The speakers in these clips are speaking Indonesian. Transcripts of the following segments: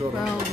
Все равно. Того,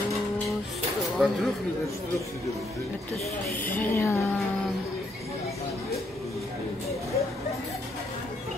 что... До трех или до четырех сидели? Это сериал.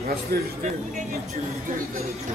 На следующий день или через день, короче,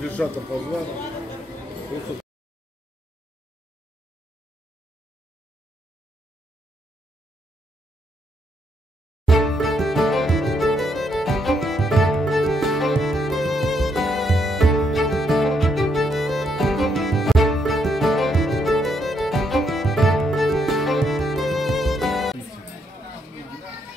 Лежат по просто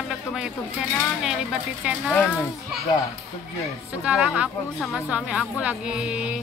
welcome back to my youtube channel Nelly Liberty channel Да, тут где? sekarang aku sama suami aku lagi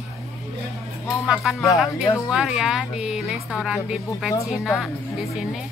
mau makan malam di luar ya di restoran di Pupet Cina di sini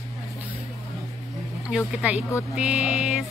yuk kita ikuti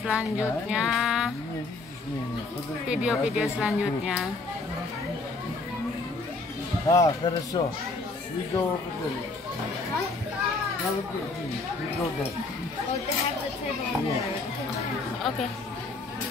selanjutnya video-video selanjutnya А, хорошо. We go over there. Now look at me. We go there. Oke.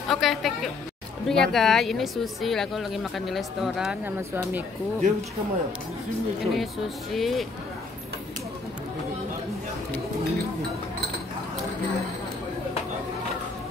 Oke, thank you. Aduh ya guys, ini sushi. Aku lagi makan di restoran sama suamiku. Девочка моя, неси мне Ini чай. sushi.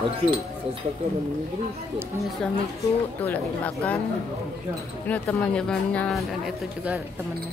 А что, со стаканами не дружишь, что ли? Ini suamiku tuh lagi makan. Ini teman-temannya dan itu juga temannya.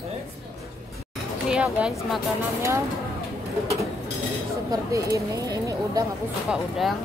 Ini ya guys, makanannya seperti ini. Ini udang, aku suka udang.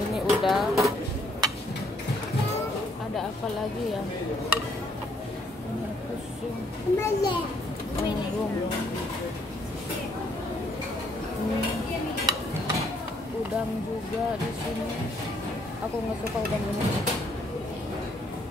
Ini udang. Ada apa lagi ya? Ini aku. Hmm. Udang juga di sini. Aku nggak suka udang ini.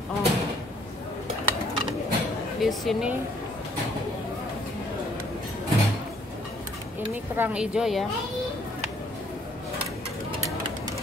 Oh. Di sini ini kerang hijau ya.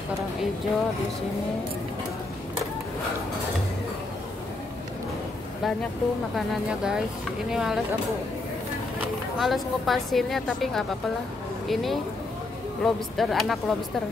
Kerang hijau di sini. Banyak tuh makanannya guys. Ini males aku. Males ngupasinnya tapi nggak apa-apa lah. Ini lobster, anak lobster.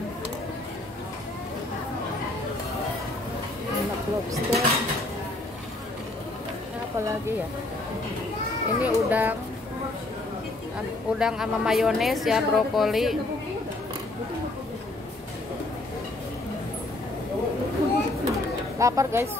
Anak lobster. Ini apa lagi ya? Ini udang. An- Udang sama mayones ya, brokoli. Lapar guys.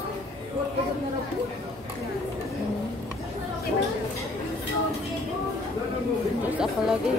Terus apa lagi?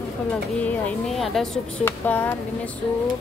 Apa lagi ya? Ini ada sup-supan, ini sup,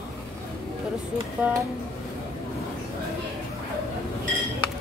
terus supan,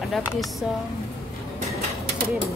ada pisang, shrimp.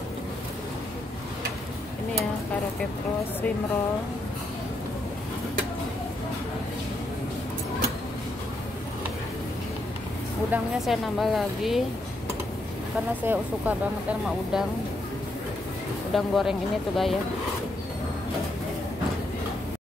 Ini ya karoket roll, shrimp roll. Udangnya saya nambah lagi karena saya suka banget sama udang. Udang goreng ini tuh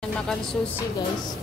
Dan makan sushi guys.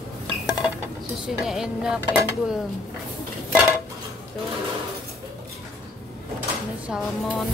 Susinya enak endul. Tuh salmon.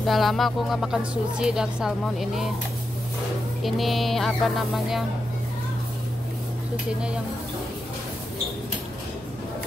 Udah lama aku nggak makan sushi dan salmon ini. Ini apa namanya? Susinya yang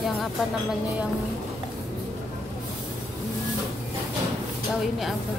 yang apa namanya yang tahu ini apa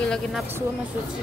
pokoknya lagi lagi nafsu sama suci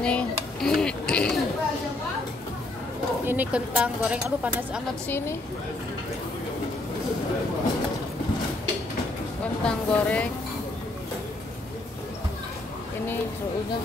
ini ini kentang goreng. Aduh panas amat sih ini. Kentang goreng. Ini suhunya.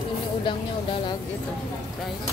Ini udangnya udah lagi tuh guys.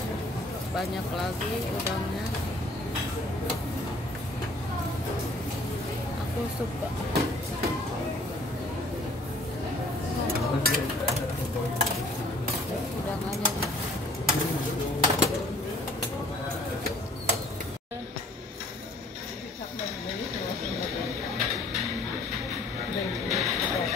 Banyak lagi udangnya aku suka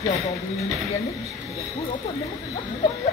Il y a encore des minutes qui gagnent. Oh, oh, oh, oh, oh,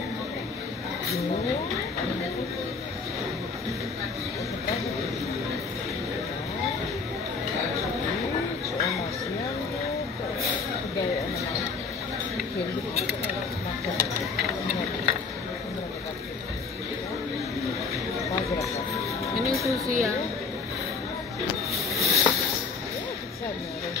Aku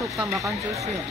suka makan sushi. ya.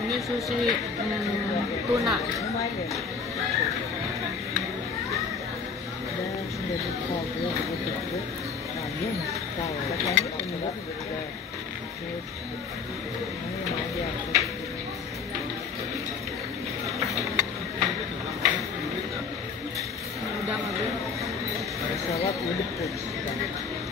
Ini sushi hmm, tuna.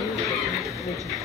Ini Udang aja.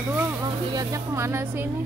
Aduh, lihatnya ke mana sih ini?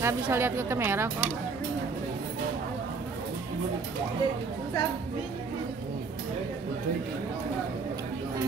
Gak bisa lihat ke kamera kok.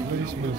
Very smooth.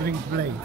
Bring plate.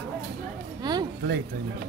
Hmm, Plate, I mean.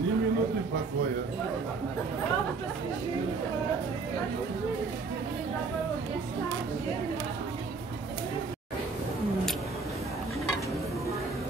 Ни минуты покоя.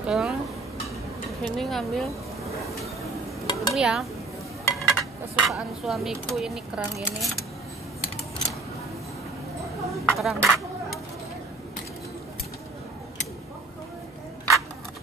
sekarang sini ngambil ya. Kesukaan suamiku ini kerang ini. Kerang.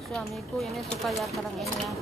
Suamiku ini suka ya kerang ini ya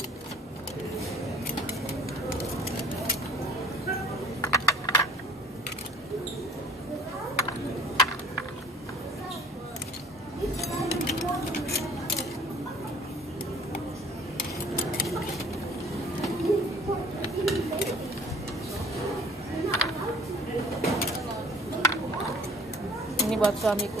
ini buat suamiku.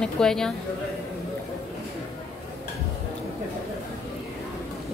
Ini kuenya.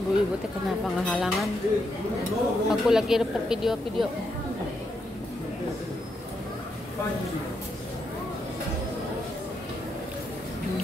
Ibu-ibu teh kenapa ngehalangan? Aku lagi repot video-video. Hmm.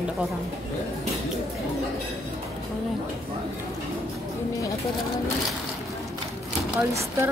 ada orang. Ini apa namanya? Oyster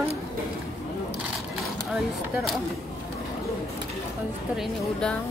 oyster oh. Oyster ini udang.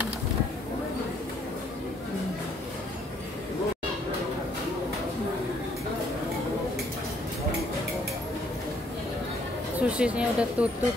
Susisnya udah tutup